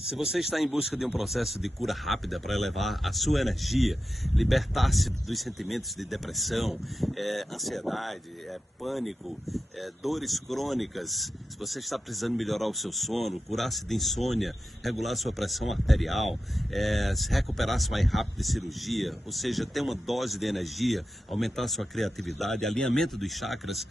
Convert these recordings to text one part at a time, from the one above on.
Se você está em busca de um processo de cura rápida para elevar a sua energia, libertar-se dos sentimentos de depressão, é, ansiedade, é, pânico, é, dores crônicas, se você está precisando melhorar o seu sono, curar-se de insônia, regular sua pressão arterial, é, se recuperar-se mais rápido de cirurgia, ou seja, ter uma dose de energia, aumentar sua criatividade, alinhamento dos chakras,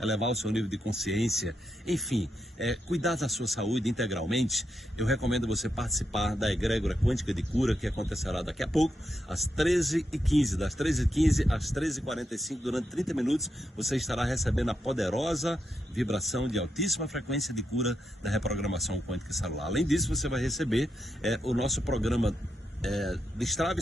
elevar o seu nível de consciência, enfim, é, cuidar da sua saúde integralmente, eu recomendo você participar da egrégora quântica de cura que acontecerá daqui a pouco, às 13h15. Das 13h15 às 13h45, durante 30 minutos, você estará recebendo a poderosa vibração de altíssima frequência de cura da reprogramação quântica celular. Além disso, você vai receber é, o nosso programa é, Destrave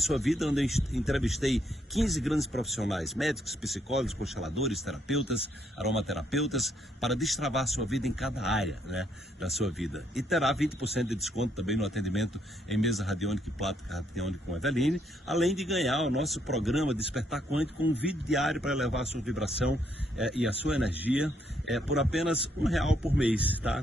Sua Vida, onde eu entrevistei 15 grandes profissionais, médicos, psicólogos, consteladores, terapeutas, aromaterapeutas, para destravar sua vida em cada área né, da sua vida. E terá 20% de desconto também no atendimento em mesa radiônica e plática radiônica com Eveline, além de ganhar o nosso programa Despertar Quântico um vídeo diário para elevar a sua vibração é, e a sua energia é, por apenas um real por mês, tá?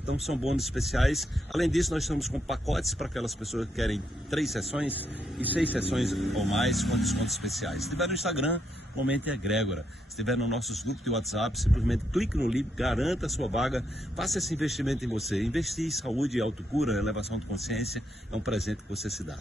Então são bônus especiais. Além disso, nós estamos com pacotes para aquelas pessoas que querem três sessões e seis sessões ou mais com descontos especiais. Se estiver no Instagram, comente egrégora. Se estiver no nossos grupos de WhatsApp, simplesmente clique no link, garanta a sua vaga, faça esse investimento em você. Investir em saúde, autocura, elevação de consciência é um presente que você se dá.